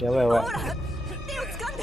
やばいやばほら手を掴んで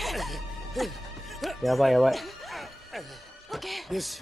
い。やばいやばい。オッケー。よし。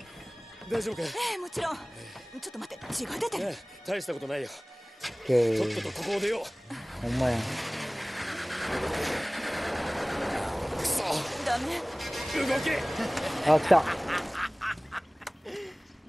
大丈夫かええもちろん。ちょっと待って。血が出てる。ええ大したことないよ。オッケとっとーとここを出よう。ほんまや。んくそ。ダメ。動け。あ来た。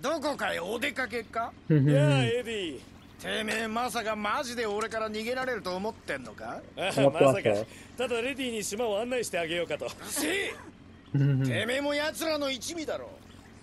どこかへお出かけか？ふんふん。やあエディてめえまさかマジで俺から逃げられると思ってんのか？あ思ってままさか。しただレディに島を案内してあげようかと。せえてめえも奴らの一味だろ。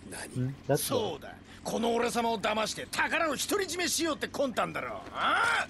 何？そうだ。この俺様を騙して宝の独り占めしようって魂胆だろ。あ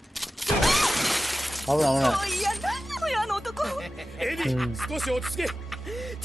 危ない危ない。いやなんなのよあの男。エディ少し落ち着け。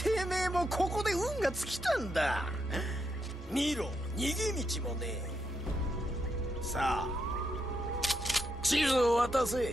てめえもここで運が尽きたんだ。見ろ逃げ道もねえ。さあ地図を渡せ。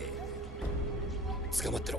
捕まってろ。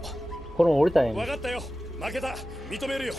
これも降りたらええね。分かったよ。負けた。認めるよ。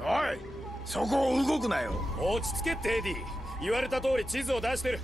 おいそこを動くなよ。落ち着けってエディ。言われた通り地図を出してる。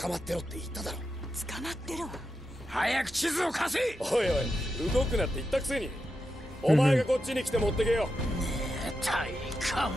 捕まってろって言っただろ。捕まってるわ早く地図を貸せ。おいおい動くなって言ったくせに。お前がこっちに来て持ってけよ。体感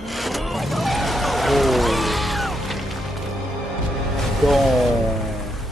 ドーン。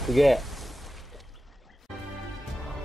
すげえ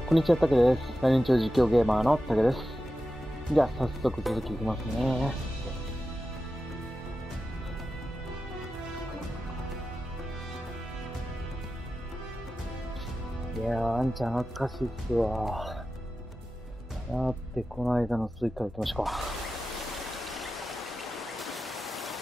こんにちは、たけです。来年長実況ゲーマーのたけです。じゃあ、早速続きいきますね。いやー、あんちゃん懐かしいっすわ。だって、この間のスイカ行きましょうか。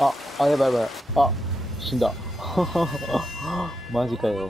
あ、あ、やばいやばい。あ、死んだ。マジかよ。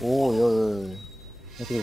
おーいおいおい。やってくれ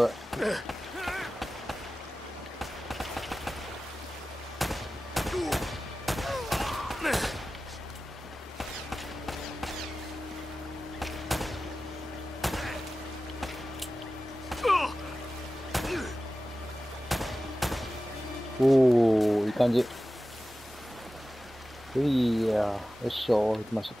ういや、よっしょ、行きました。よ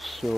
っしょ。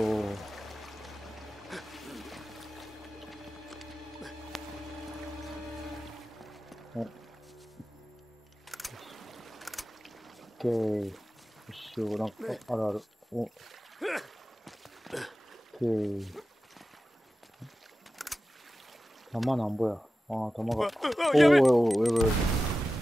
おオッケー。よっしょ、なんか、あるある。お。オッケー。弾なんぼや。ああ、弾が。おーやべえおーおーやべえ。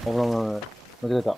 危ない危ない危ない。間違えた。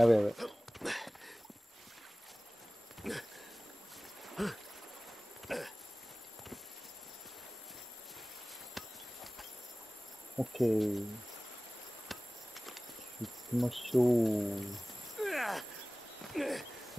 やべえやべえ。オッケー。行きましょ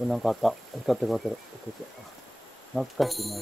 う。なんかあった。光って光ってる。オッケーオッケー懐かしいな。オ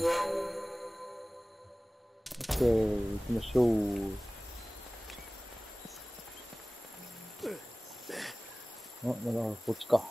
ッケー、行きましょう。あ、まだこっちか。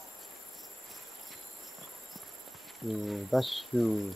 えー、ダッシュ。オ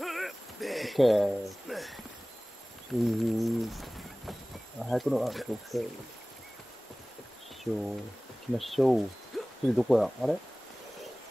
ッケー。うー。あ、早くの、あ、オッケー。よいしょ。行きましょう。次どこや？あれ？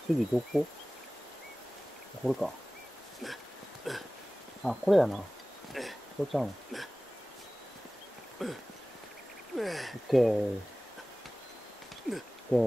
次どこ？これか。あ、これやな。これちゃうの？オッケー。オッケー。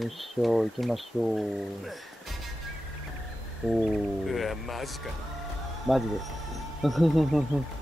よいしょ、行きましょう。おうー、わマジかマジです。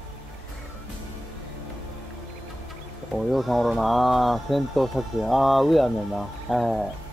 お、ようさんおるな戦闘作戦。あー、上やねんな。はい。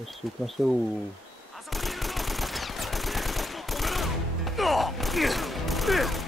よし、行きましょう。う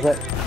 くだ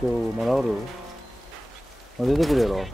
一生まだおるあ出てくるやろ。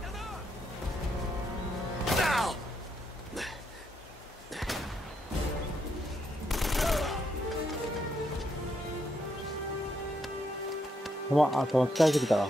弾、あ、弾使いすぎたな。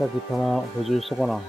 さっき弾補充しとこな。オッ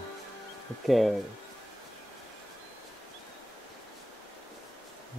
ケー。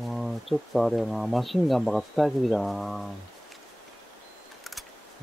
あーちょっとあれやな。マシンガンばっか使いすぎだな。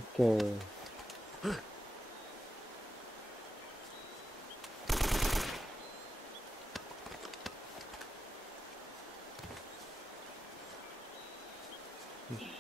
オッケー。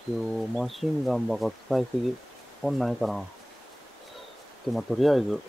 一応、マシンガンばか使いすぎ。こんなんないかな。でもとりあえず、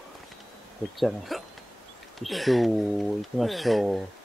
こっちやね。一緒、行きましょう。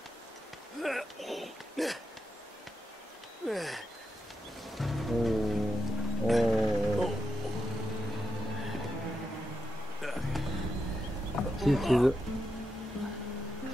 地図。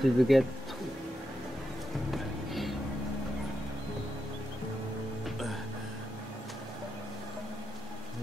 地図ゲット。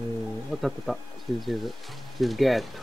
おー、あったあったあった。地図地図。地図ゲット。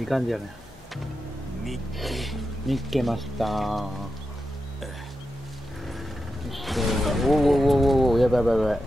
いい感じやね。ミッ見っけましたよっしゃおおおおおやばいやばいやばい。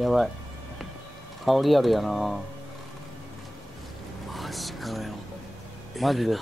やばい。香りあるやなマジかよマジです。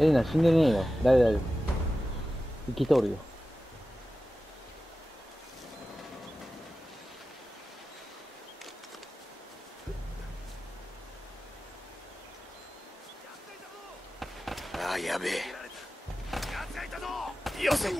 エリナ死んでねえよ。誰だよ。生きとるよ。ああやべえよせよ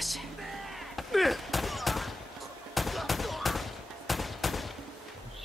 し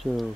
シュー。よ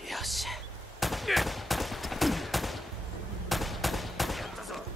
しよし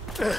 うん。なん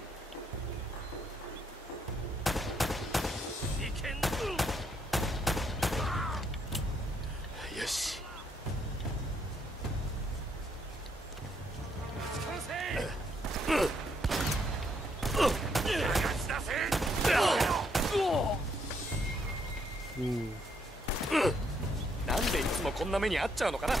でいつもこんな目に遭っちゃうのかな。オッ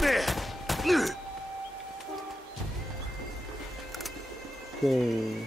ケー。ん終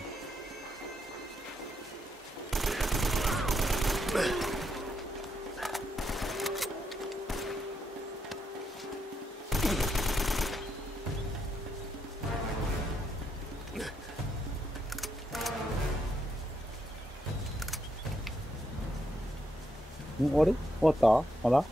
わり終わったまだ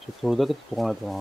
ちょっとそれだけ取っとかないとな。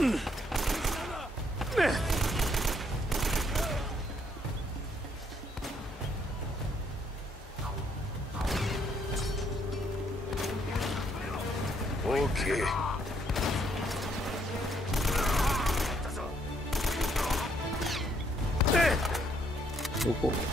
うん。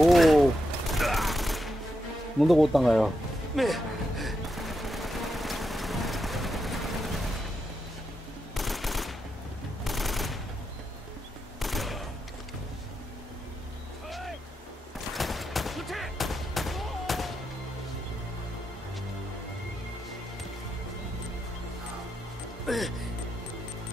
おおなんどこおったんかよ。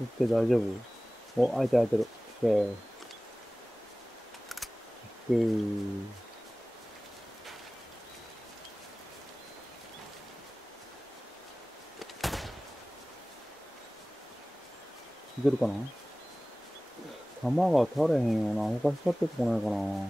オッケー、大丈夫？お、開いてる開いてる。オッケー。オッケー。いけるかな？弾が足れへんよな。他光ってこないかな。オッ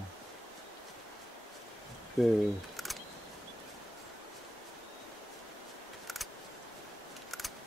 ケー。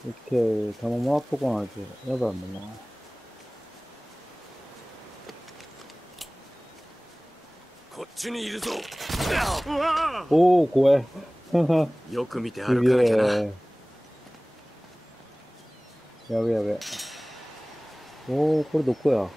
オッケー。弾もらっとかないと。やだんだな。こっちにいるぞおー、怖え。よく見てす歩かなげきゃなえ。やべやべ。おー、これどこや？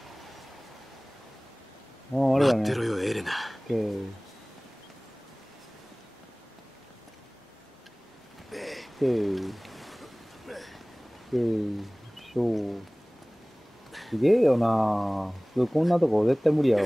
あー、あれやね。待ってろよエレナオッケー。オッケー。オッケー。しょう。すげえよなぁ。こんなとこ絶対無理やろ。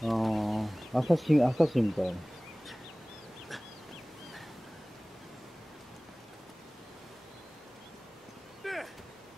あー、アサシン、アサシンみたいな。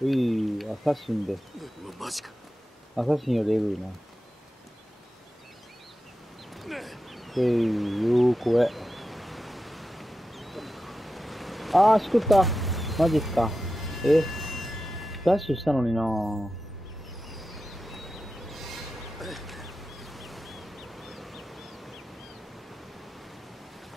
うい、アサシンです。マジかアサシンよりエグいな。えい、よー、怖え。あー、しくった。マジっすか。えダッシュしたのになぁ。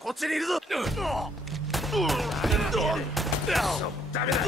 こっちにいるぞダメだ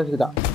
おやす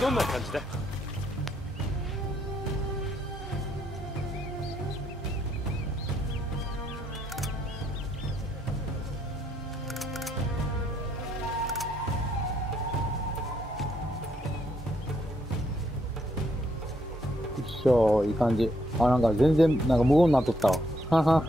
どんな感じだ？一緒、いい感じ。あ、なんか全然、なんか無言になっとったわ。はは。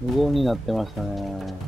無言になってましたね。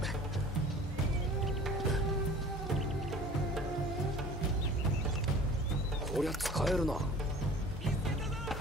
こりゃ使えるな。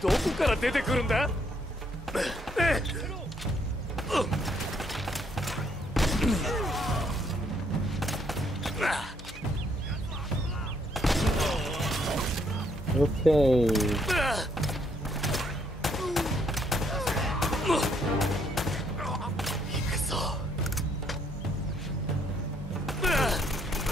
どこから出てくるんだ？オ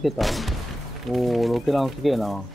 いけた。おー、ロケランすげえな。オッ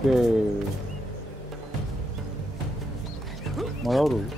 ケー。まだおるオッ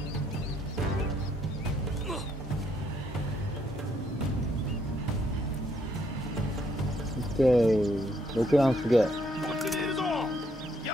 ケー。ロケランすげえ。こっ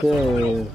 ちに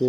で、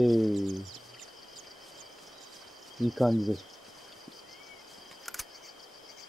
いい感じです。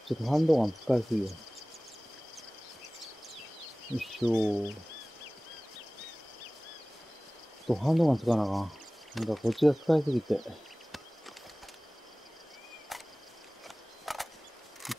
ちょっとハンドガン使いすぎよ。よいしょと、ハンドガン使わなあかん。なんかこっちが使いすぎて。いっ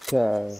ちゃい。行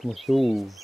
きましょう。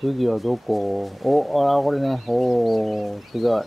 次はどこ？お、あら、これね。おー、すごい。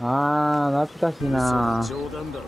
あー、懐かしいな冗談だろ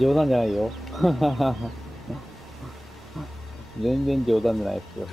冗談じゃないよ。全然冗談じゃないですよ。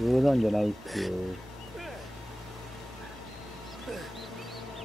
冗談じゃないっすよ。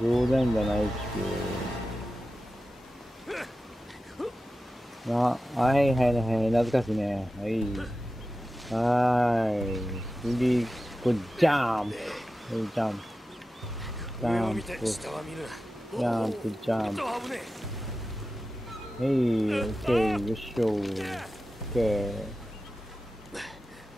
冗談じゃないっすよ。あ、はいはいはい、懐かしいね。はい。はーい。次、これ、ジャンプ。ジャンプ。ジャンプ。ジャンプ、ジャンプ。はい、オッケー、よっしょオッケー。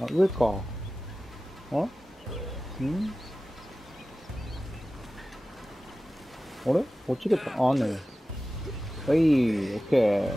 あ、上か。あ？ん？あれ？こっちでか、あ、んね。はい、オッケー。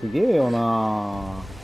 すげえよな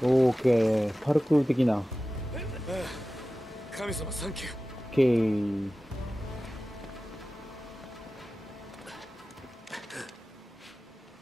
オッケー、パルクール的な。神様サンキューッケー。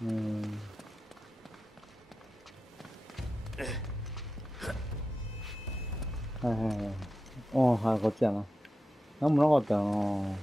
うーん。はいはいはい。おーはい、こっちやな。なんもなかったよ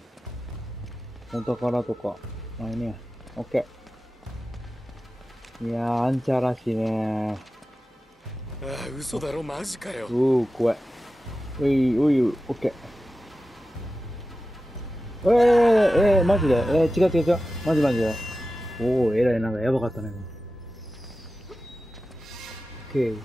なお宝とか。ないね。オッケー。いやー、アンチャーらしいねああ嘘だろマジかようー、怖い。うい、うい、オッケー。えー、えー、マジで？えー、違う違う違う。マジマジで。おー、えらい、なんかやばかったね。オッケー。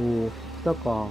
おー、来たか。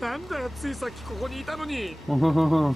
なんだよついさっきここにいたのにふふふふ。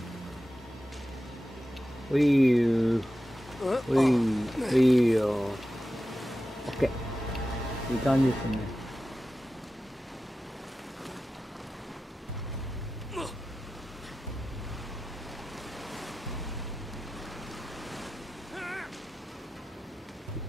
ういうー。うい、いよ。オッケー。いい感じですね。オ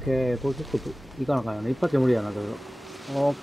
ッケー、これ結構いかなあかんよね。一発で無理やな、だけど。およ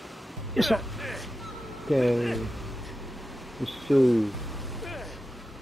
いしょ。オッケー。よっしょー。オ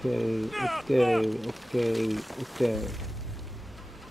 ッケー、オッケー、オッケー、オッケー。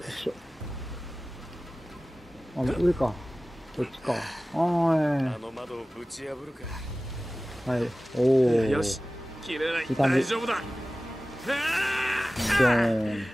よいしょ。あ、上か。こっちか。あはの窓をぶち破るか。はい。おー。よし切れないいい感じ大丈夫だドーン。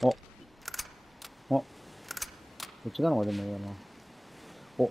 お。お。こっち側の方がでもいいよな。お。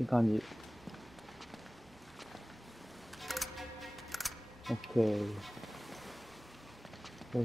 いい感じ。オッケー。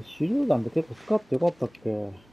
手榴弾って結構使ってよかったっけ？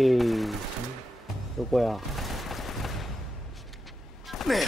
オッケケー。どこやねえ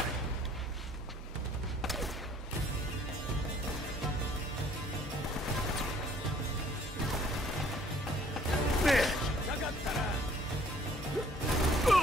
ね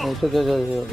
お、ちょちょちょちょ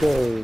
ち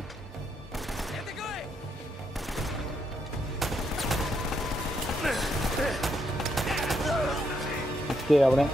オッケー、危ね。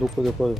どこどこよ。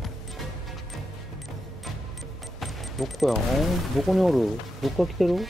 どこや？んどこにおる？どっから来てる？ち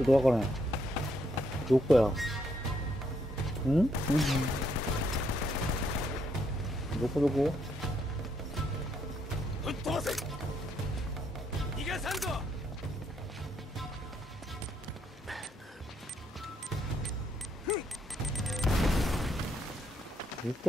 ょっとわからん。どこや？ん？ん？どこ？どこ？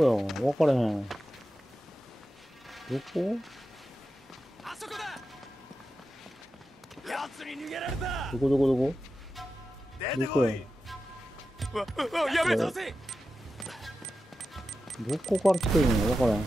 こやんわからへん。どこ？あそこだ。奴に逃げられた。どこどこどこ？出てこい。わわやめ倒せどこから来てるのわからへん。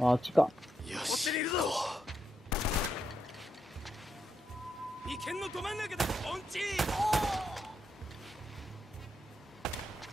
あ、あっちか。よこっしちにいるぞ眉間のど真ん中だ。オンチ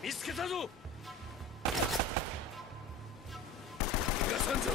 見つけたぞ。逃がさんぞ。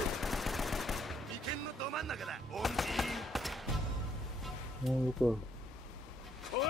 眉間のど真ん中だオンチもうど。こおい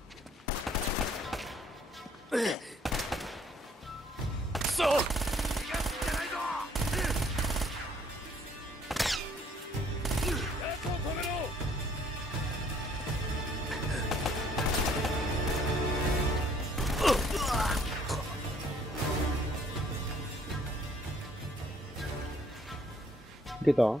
けた？よ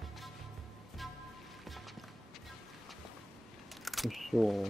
っしょ。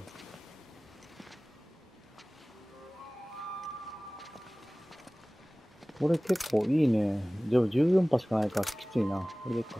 これ結構いいね。でも14波しかないからきついな。これでいいか。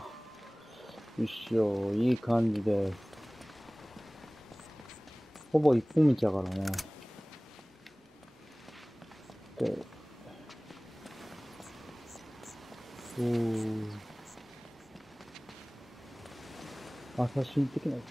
よっしょ。いい感じです。ほぼ一本道やからね。で、うーん。アサシン的なやつ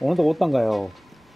こんなとこおったんかよ。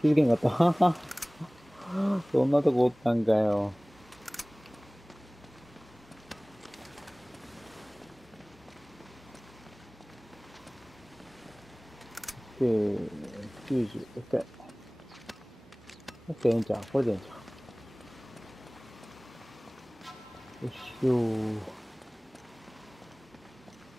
気づけんかった。そんなとこおったんかよ。で、90、OK。OK、ええんちゃう？これでええんちゃう？よっしょー。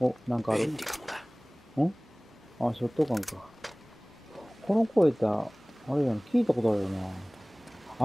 お、なんかある便利かもだん？あ、ショットガンか。この声って、あれやな、聞いたことあるよな。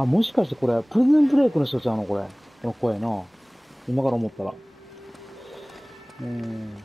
あ、もしかしてこれ、プレゼンブレイクの人ちゃうの？これ。この声な。今から思ったら。うーん。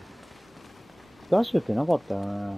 ダッシュってなかったよね。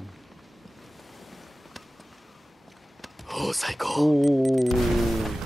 おお最お高ー。し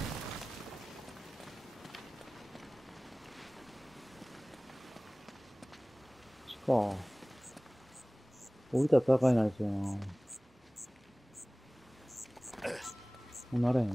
か。降りたら戦いになりそうやな。もうなれへん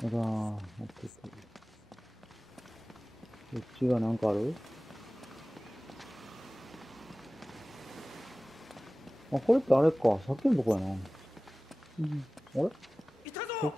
あらー、こっちがなんかある？あ、これってあれか。さっきのとこやな。うん。あれ？いたおぞ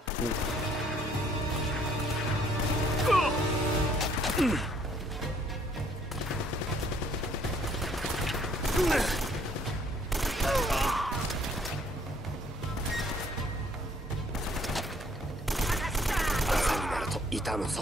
痛むぞ。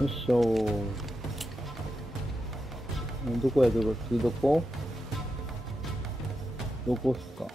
よっしょ。ー。どこやどこ次どこ？どこっすか？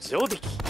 上出来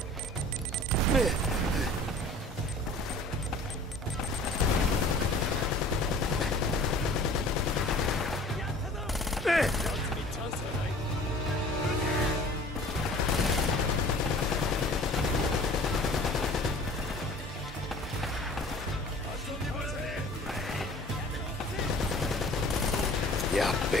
べ。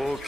オ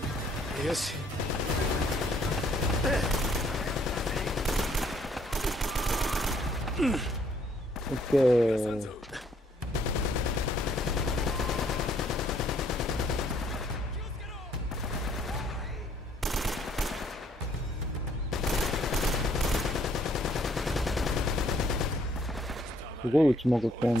すごい打ちまくってんな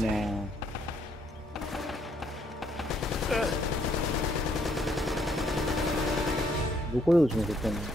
どこで打ちまくってんのど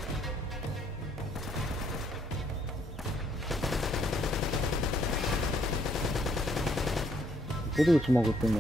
こで打ちまくってんの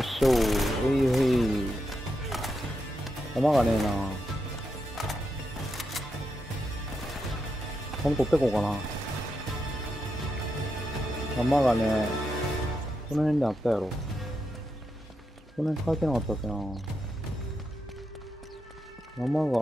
っしょー、えいえい。弾がねえな。弾取ってこうかな。弾がね、この辺にあったやろ。この辺書いてなかったっけな。弾が、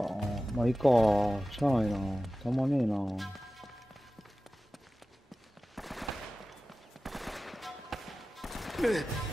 まあいいか。しゃあないな。弾ねえな。く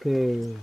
オッケー。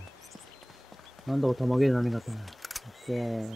なんだか弾ゲー何があったな。オッケー。オ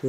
ッケー。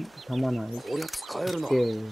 ん弾ない。オッこりゃ使えるなケー。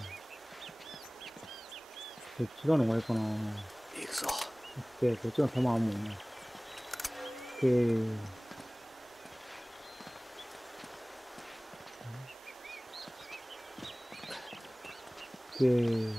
どっちがのがいいかな。行くぞオッケー、こっちの弾あんもんね。オッケー。オッ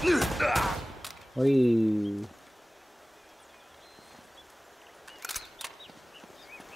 ケー。はい。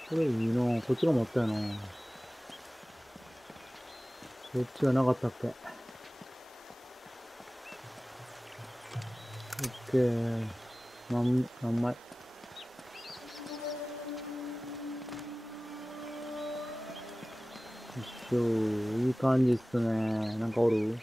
これいいなこっちが持ったよなこっちがなかったっけオッケー。何、何枚しょいい感じっすね。なんかおる？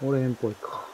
おれへんっぽいか。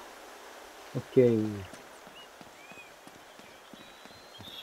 オッケー。よい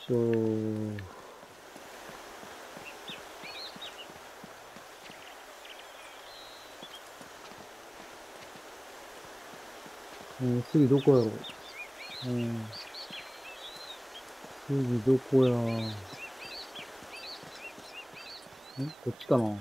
しょうん、次どこやろう？ん。次どこや？こっちかなん？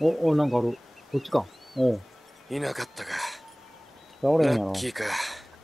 お、お、なんかある。こっちか。おう。いなかったか倒れへんやろラッ。キーか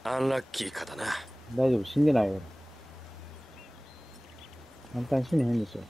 アンラッキーかだな大丈夫、死んでないよ。簡単に死ねへんでしょ。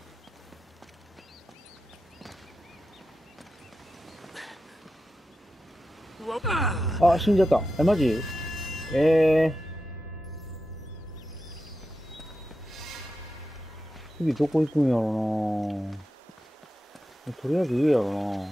あ、死んじゃった。え、マジ？えー。次どこ行くんやろなとりあえず上やろなと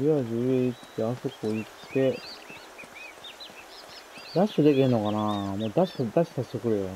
りあえず上行って、あそこ行って、ダッシュできへんのかなもうダッシュ、ダッシュさせてくれよな。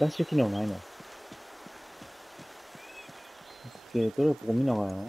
ダッシュ機能ないのオッケー、とりあえずここ見ながらやな。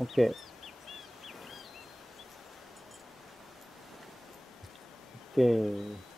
オッケー。オッケー。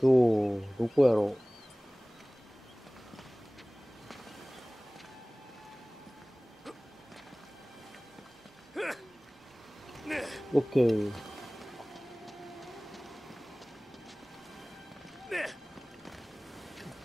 と、どこやろう。オッケー。オッ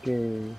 ケー。オ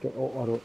ッケーお、ある。よ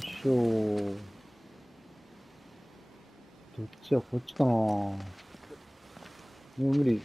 いしょどっちや、こっちかなもう無理。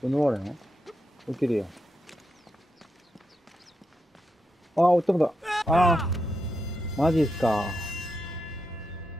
これ乗られへん？いけるやん。ああ、落ちたことああー、マジっすか。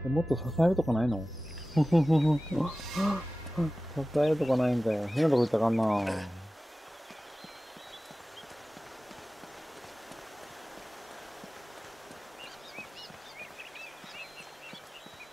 もっと支えるとかないの？支えるとかないんかよ。変なとこ行ったかんな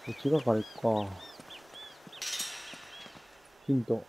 内がかりか。ヒント。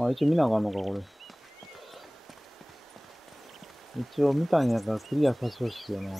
あ、一応見なあかんのか、これ。一応見たんやからクリアさせてほしいよな。は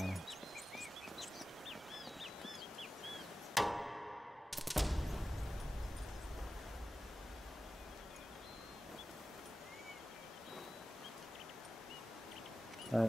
い。こ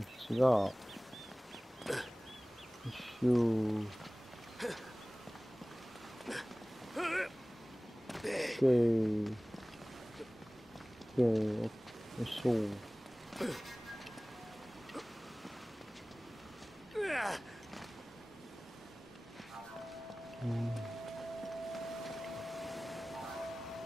っちが、よいしょー。オッケー。オッケー。よいしょー。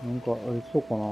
なんか、ありそうかな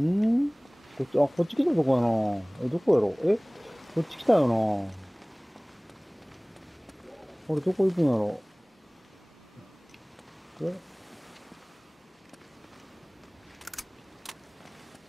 ん？こっち、あ、こっち来たとこやなえ、どこやろえ？こっち来たよな俺どこ行くんやろうえ？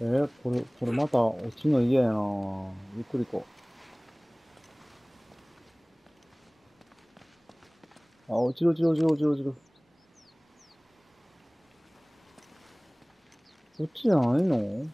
えこれ、これまた落ちるの嫌やなゆっくり行こう。あ、落ちる落ちる落ちる落ちる落ちる。こっちじゃないの？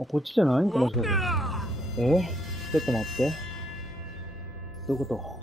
あ、こっちじゃないんかもしれない。え？ちょっと待って。どういうこと？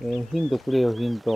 えー、ヒントくれよ、ヒント。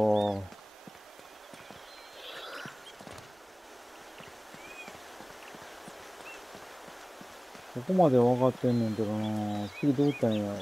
ここまで分かってんねんけどな。次どうったんや。よい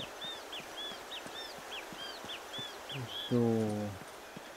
しょ。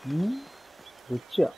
ん？どっちや？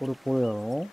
これこれやろ？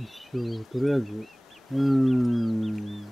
一生とりあえず。うーん。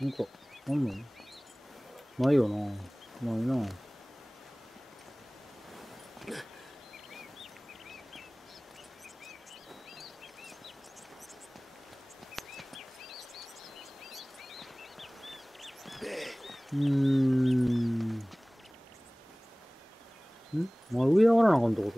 なんか、あんの？ないよな。ないな。うーん。ん真上上がらなあかんってこ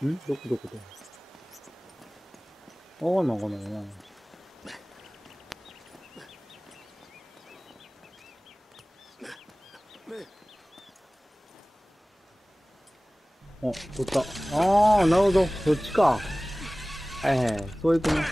とんどこどこど上がんなあかんのかなあ、取った。ああ、なるほど。そっちか。はいはい。そういうことね。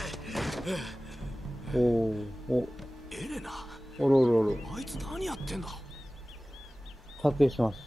おー、お、エレナおるおるおる。あいつ何やってんだ撮影します。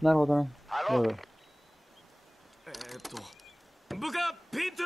なるほどね。おるえー、っと部下ピート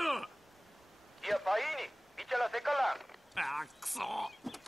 Ia Faini, bice la Secalan. あーくそ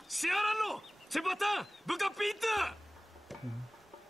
シアランのチェバタン部下ピー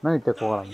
何言ってるかわか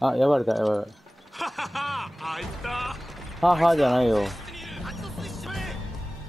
らん。あ、やばれた、やばれはははあいたた。ははじゃないよ。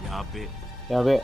やべやべ。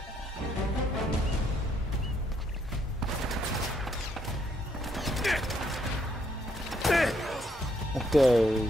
オッケー。よ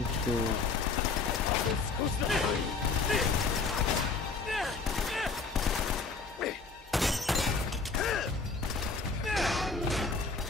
いしょ。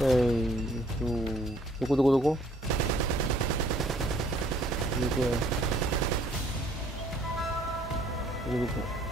에이, 요, 요거, 요거, 요거. 요거. 요거, 요거.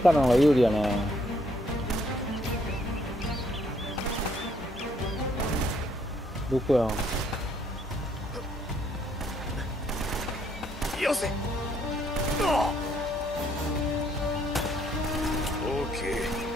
上からの方が有利やね。どこやん？よせ。オーケ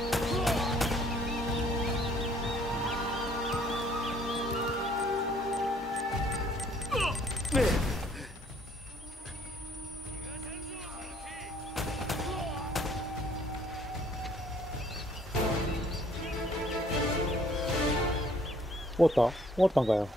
終わった終わったんかよ。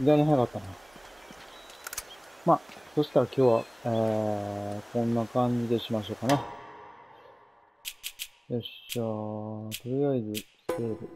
意外に早かったな。まあ、そしたら今日は、えー、こんな感じでしましょうかな。よっしゃー。とりあえず、セーブ。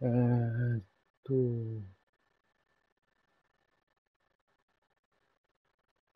えーっと、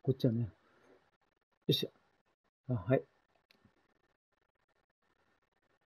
こっちはね。よっしゃ。あ、はい。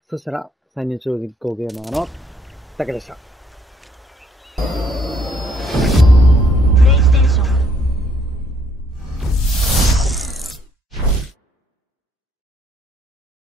そしたら、最年長実行ゲーマーの竹でした。